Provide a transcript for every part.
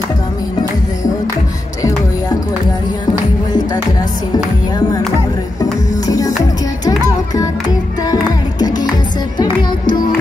ese camino es de otro. Te voy a colgar, ya no hay vuelta atrás. Si me llaman, no respondo. Tira porque te toca a ti perder, que aquí ya se perdió tú.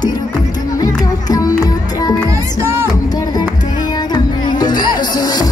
Tiro porque me toca a mí otra vez. Con perderte ya gané.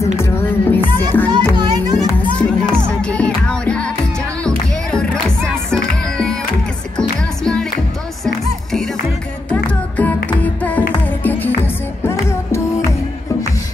dentro de mí se han podrido las flores aquí ahora. Ya no quiero rosas, soy el león que se come a las mariposas. Tira porque te toca a ti perder, que aquí ya se perdió tu bien.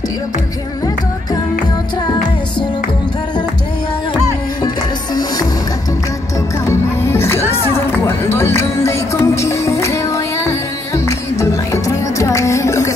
Tira porque me toca a mí otra vez, solo con perderte ya gané. Pero si me toca, toca, tócame. Decido cuándo, el dónde y con quién. Te voy a dar mi dona y otra y otra vez. Lo que